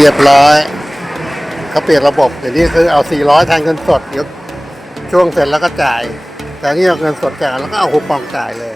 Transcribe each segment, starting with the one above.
เรียบร้อยเขาเปลี่ยนระบบเดี๋ยวนี้คือเอา 400แทนเงินสดเดี๋ยวช่วงเสร็จแล้วก็จ่าย แต่นี่เอาเงินสดจ่ายแล้วก็เอาคูปองจ่ายเลย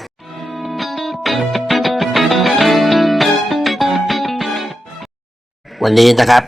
วันนี้นะครับ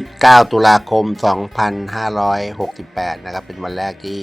29 ตุลาคม 2568 นะครับ เป็นวันแรกที่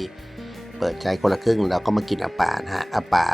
เปิดใจคนละครึ่งแล้วก็มากินอาปานะฮะอาปา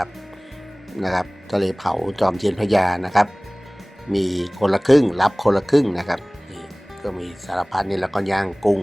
นะครับทะเลเผาจอมเทียนพญานะครับ มีคนละครึ่งรับคนละครึ่งนะครับ ก็มีสารพัดนี่แล้วก็ย่างกุ้ง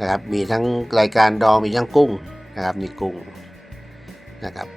นะครับ มีทั้งรายการดองมีย่างกุ้งนะครับนี่กุ้งนะครับ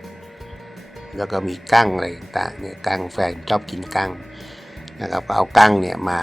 แล้วก็มีกั้งอะไรต่างเนี่ยกั้งแฟนชอบกินกั้งนะครับเอากั้งเนี่ยมา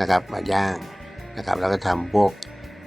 นะครับมาย่างนะครับ แล้วก็ทำพวก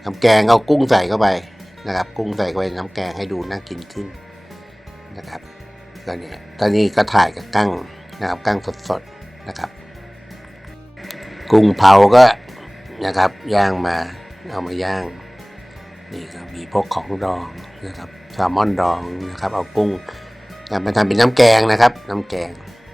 น้ำแกงเอากุ้งใส่เข้าไปนะครับ กุ้งใส่เข้าไปในน้ำแกงให้ดูน่ากินขึ้นนะครับก็เนี่ยตอนนี้ก็ถ่ายกับกั้งนะครับกั้งสดๆนะครับ กุ้งเผาก็นะครับ ย่างมาเอามาย่าง นี่ก็มีพวกของดองนะครับแซลมอนดองนะครับ เอากุ้งนะมาทำเป็นน้ำแกงนะครับ น้ำแกง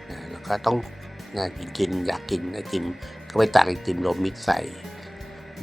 นะแล้วก็ต้องนะกินกินอยากกินไอติมก็ไปตักไอติมโรมมิตรใส่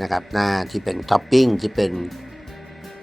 นะครับ หน้าที่เป็นท็อปปิ้งที่เป็น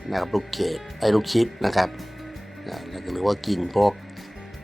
นะครับลูกเกดไอลูกชิปนะครับนะแล้วก็หรือว่ากินพวก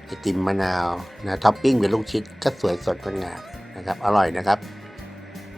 ไอติมมะนาวนะท็อปปิ้งเป็นลูกชิดก็สวยสดงดงามนะครับ อร่อยนะครับ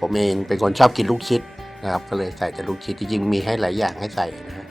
ผมเองเป็นคนชอบกินลูกชิดนะครับ ก็เลยใส่แต่ลูกชิดจริงๆมีให้หลายอย่างให้ใส่นะฮะ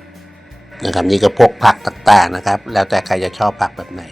นะครับนี่ก็พวกผักต่างๆนะครับ แล้วแต่ใครจะชอบผักแบบไหน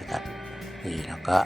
นะครับนี่แล้วก็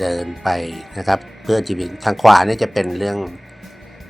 เดินไปนะครับ เพื่อจะเป็นทางขวานี่จะเป็นเรื่อง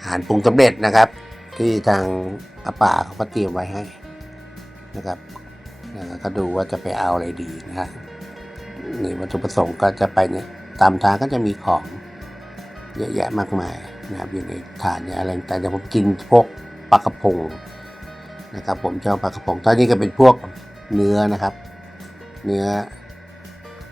อาหารปรุงสำเร็จนะครับ ที่ทางอาป่าเขาก็เตรียมไว้ให้นะครับแล้วก็ดูว่าจะไปเอาอะไรดีนะครับนี่วัตถุประสงค์ก็จะไปเนี่ยตามทางก็จะมีของ เยอะแยะมากมายนะครับอยู่ในถาดเนี่ยอะไรแต่างๆแต่ผมกินพวกปลากระพงนะครับ ผมชอบปลากระพงตอนนี้ก็เป็นพวกเนื้อนะครับ เนื้อ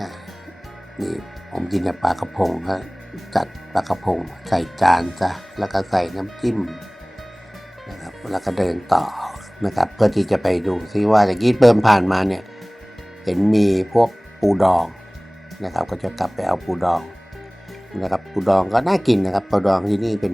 นะนี่ผมกินแต่ปลากระพงครับจัดปลากระพงใส่จานจ้ะแล้วก็ใส่น้ำจิ้มนะครับแล้วก็เดินต่อนะครับเพื่อที่จะไปดูซิว่าตะกี้เดินผ่านมาเนี่ยเห็นมีพวกปูดองนะครับ ก็จะกลับไปเอาปูดอง นะครับปูดองก็น่ากินนะครับปูดองที่นี่เป็น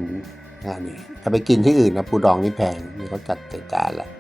นนี้ถ้าไปกินที่อื่นนะปูดองนี่แพงนี่เขาจัดใส่จานแล้ว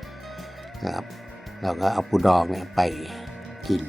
นะครับ เราก็เอาปูดองเนี่ยไปกิน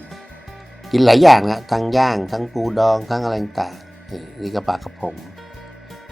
กินหลายอย่างนะทั้งย่างทั้งปูดองทั้งอะไรต่างนี่นี่ก็ปลากระพง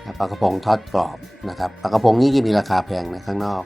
นะปลากระพงทอดกรอบนะครับปลากระพงนี่จะมีราคาแพงนะข้างนอก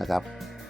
นะครับ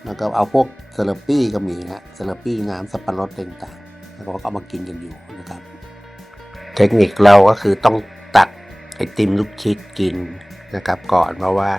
แล้วก็เอาพวกเซเลปี้ก็มีนะเซเลปี้น้ำสับปะรดต่างๆแล้วก็เอามากินกันอยู่นะครับ เทคนิคเราก็คือต้อง ไอติมลูกชิดกินนะครับก่อนเพราะว่า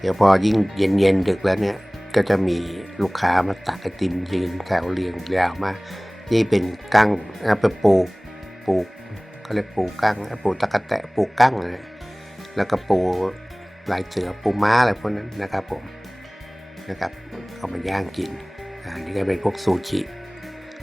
เดี๋ยวพอยิ่งเย็นเย็นดึกแล้วเนี่ยก็จะมีลูกค้ามาตักไอติมยืนแถวเรียงยาวมาก นี่เป็นกั้งนะเป็นปูปูเขาเรียกปูกั้งปูตะกะแตะปูกั้งนะแล้วก็ปูลายเสือปูม้าอะไรพวกนั้นนะครับผมนะครับเอามาย่างกินอ่านี่ก็เป็นพวกซูชิ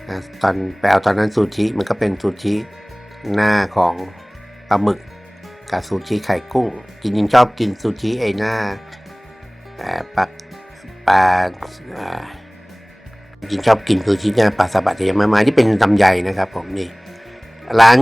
นะตอนไปเอาตอนนั้นซูชิมันก็เป็นซูชิหน้าของปลาหมึก กับซูชิไข่กุ้งจริงๆชอบกินซูชิไอหน้าปลาปลาอ่าจริงชอบกินซูชิเนี่ยปลาสบัดแต่ยังไม่มาที่เป็นตำใหญ่นะครับ ผมนี่ ร้าน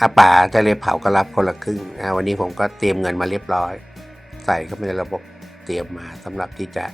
อาป่าทะเลเผาก็รับคนละครึ่งวันนี้ผมก็เตรียมเงินมาเรียบร้อย ใส่เข้าไปในระบบเตรียมมาสำหรับที่จะ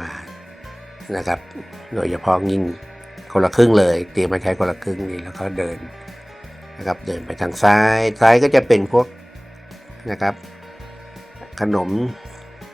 มานะครับ โดยเฉพาะยิ่งคนละครึ่งเลย เตรียมมาใช้คนละครึ่งนี่แล้วก็เดิน นะครับเดินไปทางซ้ายซ้ายก็จะเป็นพวกนะครับขนม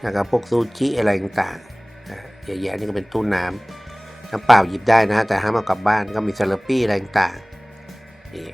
นะครับพวกซูชิอะไรต่างๆนะเยอะแยะนี่ก็เป็นตู้น้ำน้ำเปล่าหยิบได้นะแต่ห้ามเอากลับบ้านก็มีซาลาปี้อะไรต่างๆนี่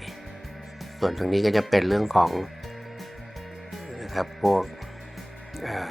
ส่วนทางนี้ก็จะเป็นเรื่องของนะครับพวกอ่า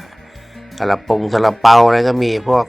ซาลาปงซาลาเปาอะไรก็มีพวก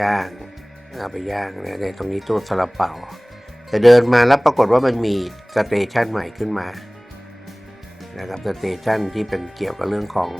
ย่างเอาไปย่างนะในตรงนี้ตู้ซาลาเปา แต่เดินมาแล้วปรากฏว่ามันมีสเตชันใหม่ขึ้นมานะครับสเตชันที่เป็นเกี่ยวกับเรื่องของ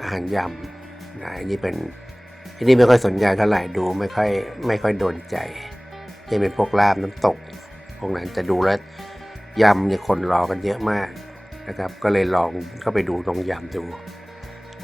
อาหารยำนะอันนี้เป็นอันนี้ไม่ค่อยสนใจเท่าไหร่ดูไม่ค่อยไม่ค่อยโดนใจนี่เป็นพวกลาบน้ำตก พวกนั้นจะดูแล้วยำเนี่ยคนรอกันเยอะมากนะครับ ก็เลยลองเข้าไปดูตรงยำดู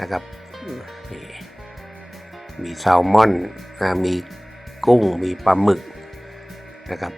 นะครับมีแซลมอนนะมีกุ้งมีปลาหมึก นะครับ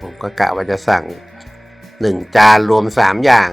ผมก็กะว่าจะสั่งหนึ่งจานรวมสามอย่าง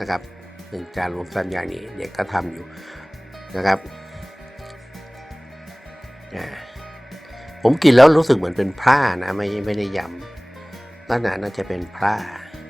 นะครับหนึ่งจานรวมสามอย่างนี้เด็กก็ทำอยู่นะครับผมกินแล้วรู้สึกเหมือนเป็นผ้านะไม่ไม่ได้ยำลักษณะน่าจะเป็นผ้า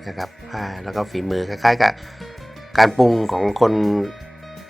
นะครับผ้าแล้วก็ฝีมือคล้ายๆกับการปรุงของคน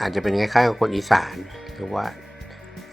อาจจะเป็นคล้ายๆกับคนอีสาน หรือว่า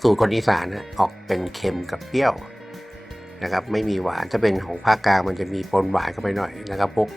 สูตรคนอีสานนะออกเป็นเค็มกับเปรี้ยว นะครับไม่มีหวานถ้าเป็นของภาคกลางมันจะมีปนหวานเข้าไปหน่อยนะครับพวก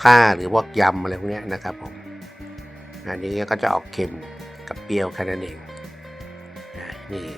ผ้าหรือพวกยำอะไรพวกนี้นะครับผมอันนี้ก็จะออกเค็มกับเปรี้ยวแค่นั้นเองนี่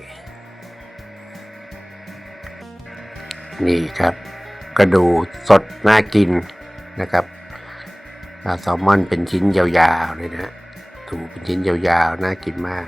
นี่ครับ กระดูสดน่ากินนะครับแซลมอนเป็นชิ้นยาวๆเลยนะฮะถูเป็นชิ้นยาวๆน่ากินมาก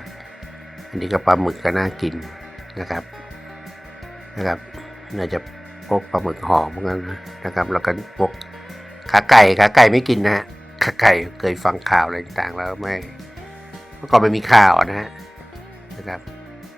อันนี้ก็ปลาหมึกก็น่ากินนะครับนะครับ น่าจะพวกปลาหมึกหอมเหมือนกันนะครับแล้วก็พวกขาไก่ขาไก่ไม่กินนะฮะขาไก่เคยฟังข่าวอะไรต่างๆ แล้วไม่เมื่อก่อนมันมีข่าวนะฮะนะครับ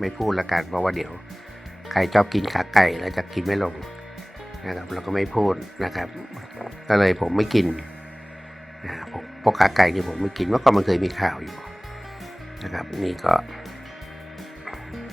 ไม่พูดละกันเพราะว่าเดี๋ยว ใครชอบกินขาไก่แล้วจะกินไม่ลงนะครับ เราก็ไม่พูดนะครับ ก็เลยผมไม่กินนะผมพวกขาไก่นี่ผมไม่กินเมื่อก่อนมันเคยมีข่าวอยู่นะครับ นี่ก็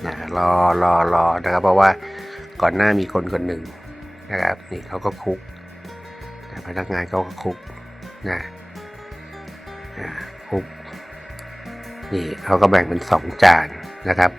นะรอรอรอนะครับ เพราะว่า ก่อนหน้ามีคนคนหนึ่งนะครับนี่เขาก็คุกแต่พนักงานเขาก็คุกนะคุกนี่เขาก็แบ่งเป็นสองจานนะครับ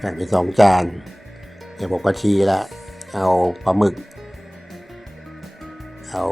แบ่งเป็นสองจานเดี๋ยวผมก็ชี้ละเอาปลาหมึก เอา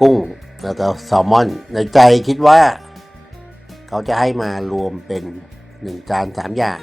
กุ้งแล้วก็แซลมอน ในใจคิดว่า เขาจะให้มารวมเป็นหนึ่งจานสามอย่าง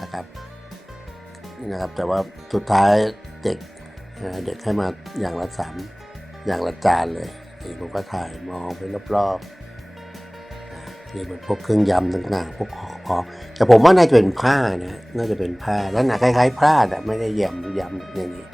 นะครับ นะครับ แต่ว่าสุดท้ายเด็กเด็กให้มาอย่างละสามอย่างละจานเลยนี่ผมก็ถ่ายมองไปรอบๆนี่เหมือนพวกเครื่องยำต่างๆพวกของแต่ผมว่าน่าจะเป็นผ้านะน่าจะเป็นผ้าแล้วหนาคล้ายๆผ้าแต่ไม่ได้ยำยำอย่างนี้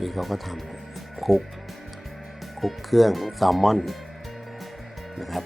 นี่เขาก็ทำคุกคุกเครื่องแซลมอนนะครับ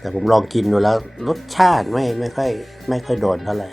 แต่ผมลองกินดูแล้วรสชาติไม่ไม่ค่อยไม่ค่อยโดนเท่าไหร่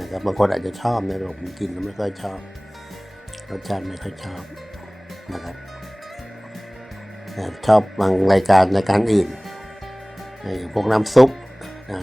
นะครับบางคนอาจจะชอบนะแต่ผมกินแล้วไม่ค่อยชอบรสชาติไม่ค่อยชอบนะครับชอบบางรายการรายการอื่นอย่างพวกน้ำซุป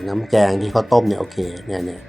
น้ำแกงที่เขาต้มเนี่ยโอเคเนี่ยเนี่ย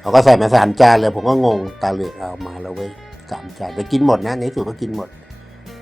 เขาก็ใส่มาสามจานเลย ผมก็งงตาเหลือกเอามาแล้วเว้ยสามจานแต่กินหมดนะในสุดก็กินหมด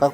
ก็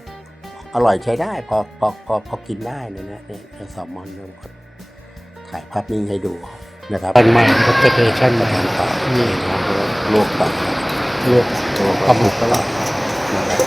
อร่อยใช้ได้ พอพอพอพอกินได้เลยนะเนี่ยไอ้แซลมอนเนี่มถ่ายภาพนิ่งให้ดู นะครับเป็นมันพัฒนาชั่นมาทานต่อนี่นะครับลวกต่อลวกลวกปลาหมึกตลอดนะครับ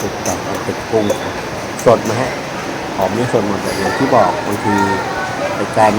ลวกต่อเอาเป็นกุ้งสดนะฮะหอมนี่สดหมดแต่อย่างที่บอกบางทีในการ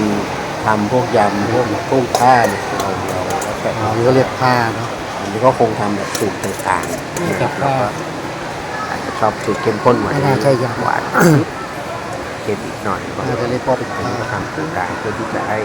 ทำพวกยำพวกกุ้งผ้าเนี่ยเราเราแล้วแต่อ๋อนี่ก็เรียกผ้าเนาะอันนี้ก็คงทำแบบสูตรต่างๆนะครับผ้าแล้วก็อาจจะชอบสูตรเข้มข้นกว่าไม่นี้น่าใช่ยำหวาน เค็มอีกหน่อยน่าจะเรียกว่าเป็นอันผ้านี้ก็ทำสูตรกลางเพื่อที่จะให้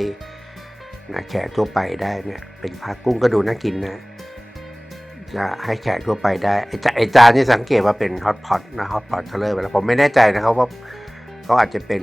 นะแขกทั่วไปได้เนี่ยเป็นผักกุ้งก็ดูน่ากินนะจะให้แขกทั่วไปได้ไอจาไอจานนี่สังเกตว่าเป็นฮอตพอตนะฮอตพอตเขาเลยไปแล้วผมไม่แน่ใจนะครับว่าเขาอาจจะเป็น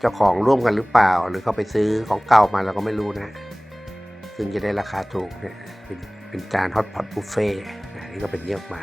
เจ้าของร่วมกันหรือเปล่า หรือเขาไปซื้อของเก่ามาเราก็ไม่รู้นะ ซึ่งจะได้ราคาถูกเนี่ยเป็นเป็นจานฮอตพอตบุฟเฟ่นี่ก็เป็นเยอะมา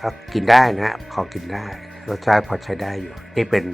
ก็กินได้นะฮะพอกินได้ รสชาติพอใช้ได้อยู่ นี่เป็น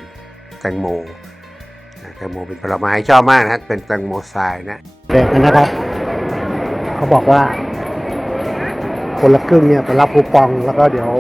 แตงโมนะแตงโมเป็นผลไม้ชอบมากนะฮะเป็นแตงโมทรายนะแบ่งกันนะครับ เขาบอกว่า คนละครึ่งเนี่ยไปรับคูปองแล้วก็เดี๋ยว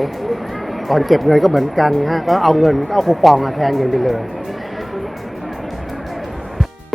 ตอนเก็บเงินก็เหมือนกันฮะก็เอาเงินก็เอาคูปองอะแทนเงินไปเลย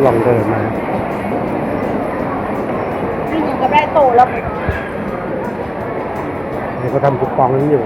ลองเดินมานี่หนูก็ได้โตแล้วเดี๋ยวก็ทำคูปองนั้นอยู่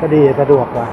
ก็ดีสะดวกกว่า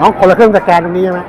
น้องคนละเครื่องสแกนตรงนี้ใช่ไหม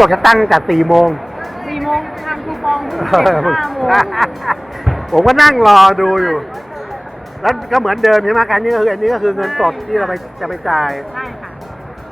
บอกจะตั้งตั้งแต่สี่โมง สี่โมงทำคูปองเพิ่งเก็บห้าโมงผมก็นั่งรอดูอยู่ แล้วก็เหมือนเดิมใช่ไหมการนี้ก็คืออันนี้ก็คือเงินสดที่เราไปจะไปจ่าย ใช่ค่ะ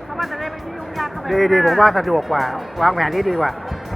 เพราะว่าจะได้ไม่ยุ่งยากเข้าไปดีดีผมว่าสะดวกกว่า วางแผนที่ดีกว่า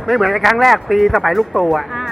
ไม่เหมือนกับครั้งแรกปีสมัยลูกตู่อะอ่า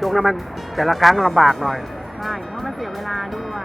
ช่วงนั้นมันแต่ละครั้งลำบากหน่อย ใช่ เพราะมันเสียเวลาด้วย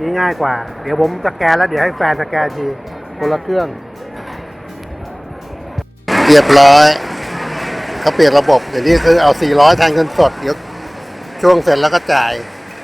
นี่ง่ายกว่า เดี๋ยวผมสแกนแล้วเดี๋ยวให้แฟนสแกนทีคนละเครื่อง เรียบร้อยเขาเปลี่ยนระบบเดี๋ยวนี้คือเอา 400แทนเงินสดเดี๋ยวช่วงเสร็จแล้วก็จ่าย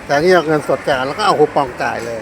แต่นี่เอาเงินสดจ่ายแล้วก็เอาคูปองจ่ายเลย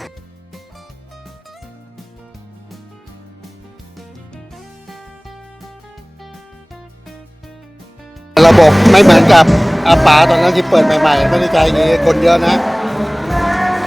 ระบบไม่เหมือนกับอาป๋าตอนนั้นที่เปิดใหม่ๆไม่ได้ใจอย่างนี้คนเยอะนะ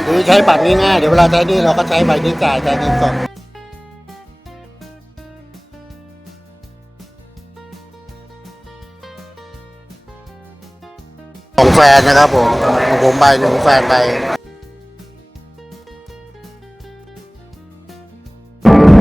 หรือใช้บัตรง่ายๆเดี๋ยวเวลาใช้นี่เราก็ใช้ใบนี้จ่ายจ่ายเงินสด แฟนนะครับผมของผมใบหนึ่งของแฟนใบ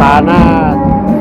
ปลาหน้า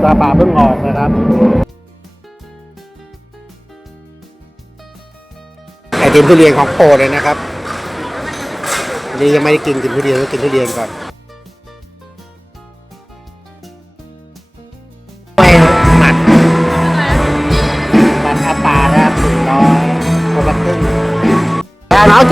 ปลาป่าเพิ่งออกนะครับ ไอติมทุเรียนของโปรดเลยนะครับอันนี้ยังไม่ได้กินกินทุเรียนต้องกินทุเรียนก่อน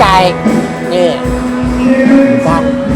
ใจายนี่ฟัง